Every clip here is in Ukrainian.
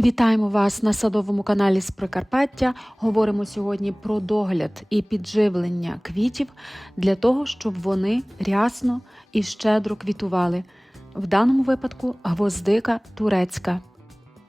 Вітаємо вас на садовому каналі з Прикарпаття. Говоримо сьогодні про догляд і підживлення квітів для того, щоб вони рясно і щедро квітували. В даному випадку гвоздика турецька.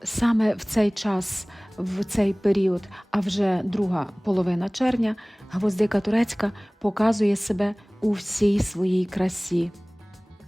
Саме в цей час, в цей період, а вже друга половина червня, гвоздика турецька показує себе у всій своїй красі.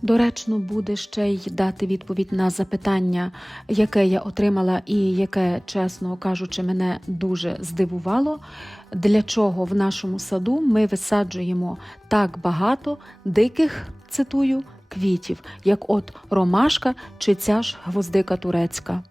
Доречно буде ще й дати відповідь на запитання, яке я отримала, і яке, чесно кажучи, мене дуже здивувало. Для чого в нашому саду ми висаджуємо так багато диких, цитую, квітів, як от ромашка чи ця ж гвоздика турецька.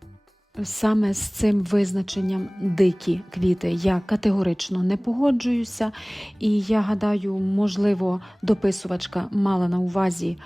Саме з цим визначенням дикі квіти я категорично не погоджуюся, і я гадаю, можливо, дописувачка мала на увазі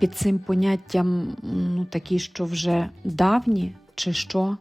під цим поняттям ну, такі, що вже давні, чи що.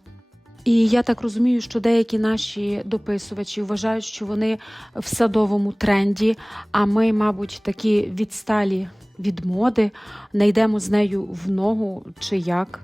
І я так розумію, що деякі наші дописувачі вважають, що вони в садовому тренді, а ми, мабуть, такі відсталі від моди, не йдемо з нею в ногу чи як.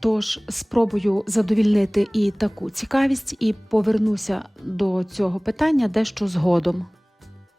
Тож спробую задовільнити і таку цікавість, і повернуся до цього питання дещо згодом.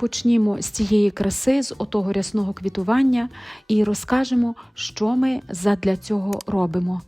Почнімо з цієї краси, з отого рясного квітування, і розкажемо, що ми задля цього робимо.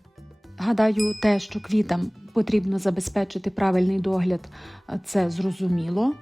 Гадаю, те, що квітам потрібно забезпечити правильний догляд, це зрозуміло.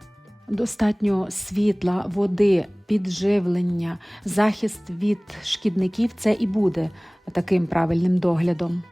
Достатньо світла, води, підживлення, захист від шкідників це і буде таким правильним доглядом.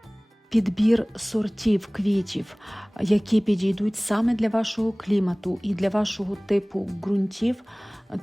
Підбір сортів квітів, які підійдуть саме для вашого клімату і для вашого типу ґрунтів,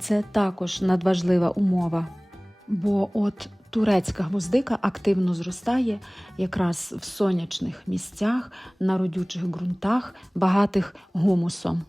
це також надважлива умова. Бо от турецька гвоздика активно зростає якраз в сонячних місцях, на родючих ґрунтах, багатих гумусом.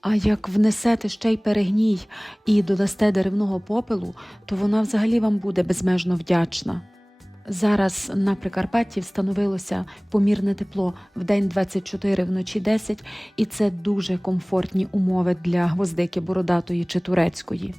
А як внесете ще й перегній і додасте деревного попелу, то вона взагалі вам буде безмежно вдячна. Зараз на Прикарпатті встановилося помірне тепло в день 24, вночі 10, і це дуже комфортні умови для гвоздики бородатої чи турецької.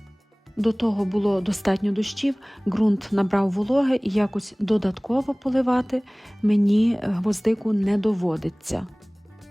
До того було достатньо дощів, ґрунт набрав вологи і якось додатково поливати мені гвоздику не доводиться.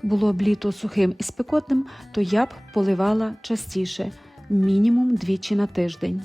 Було б літо сухим і спекотним, то я б поливала частіше, мінімум двічі на тиждень.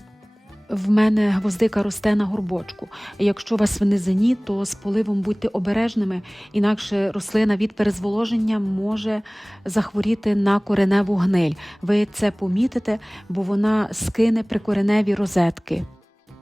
В мене гвоздика росте на горбочку. Якщо у вас в низині, то з поливом будьте обережними, інакше рослина від перезволоження може захворіти на кореневу гниль. Ви це помітите, бо вона скине прикореневі розетки.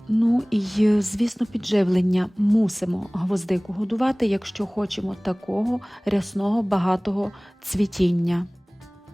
Ну і, звісно, підживлення мусимо гвоздику годувати, якщо хочемо такого рясного багатого цвітіння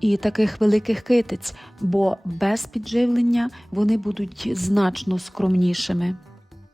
і таких великих китиць, бо без підживлення вони будуть значно скромнішими.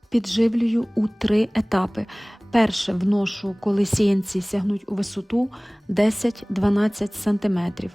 Підживлюю у три етапи. Перше вношу, коли сіянці сягнуть у висоту 10-12 см.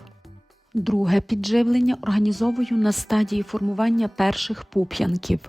Друге підживлення організовую на стадії формування перших пуп'янків.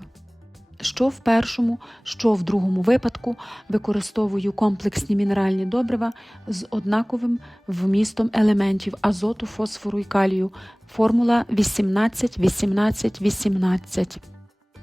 Що в першому, що в другому випадку використовую комплексні мінеральні добрива з однаковим вмістом елементів азоту, фосфору і калію. Формула 18-18-18.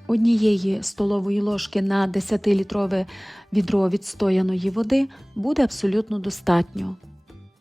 Однієї столової ложки на 10-літрове відро відстояної води буде абсолютно достатньо.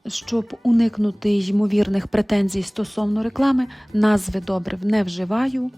Щоб уникнути ймовірних претензій стосовно реклами, назви добрив не вживаю.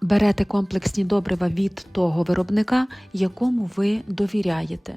Берете комплексні добрива від того виробника, якому ви довіряєте.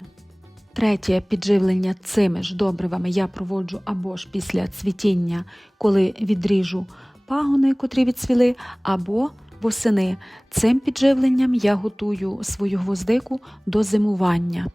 Третє підживлення цими ж добривами я проводжу або ж після цвітіння, коли відріжу пагони, котрі відцвіли, або восени. Цим підживленням я готую свою гвоздику до зимування.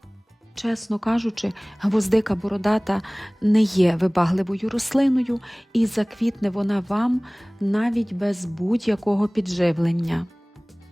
Чесно кажучи, гвоздика бородата не є вибагливою рослиною, і заквітне вона вам навіть без будь-якого підживлення.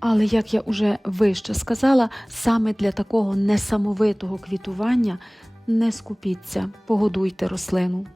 Але, як я уже вище сказала, саме для такого несамовитого квітування не скупіться, погодуйте рослину.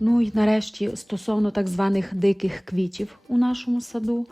Ну і нарешті, стосовно так званих диких квітів у нашому саду,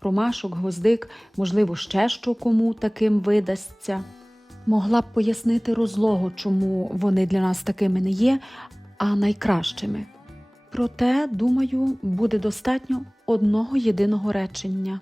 ромашок, гвоздик, можливо, ще що кому таким видасться могла б пояснити розлогу, чому вони для нас такими не є, а найкращими. Проте, думаю, буде достатньо одного єдиного речення.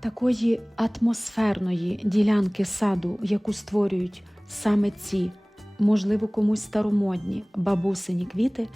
Такої атмосферної ділянки саду, яку створюють саме ці можливо, комусь старомодні бабусині квіти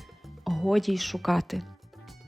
годі й шукати.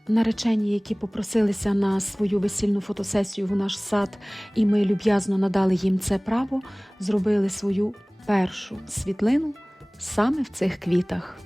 Наречені, які попросилися на свою весільну фотосесію в наш сад, і ми люб'язно надали їм це право, зробили свою першу світлину саме в цих квітах.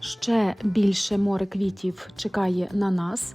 Ще більше море квітів чекає на нас,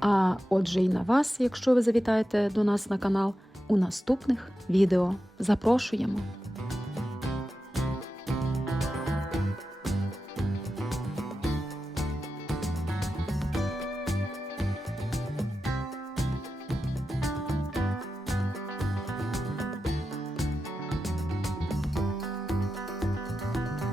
а отже, і на вас, якщо ви завітаєте до нас на канал у наступних відео. Запрошуємо!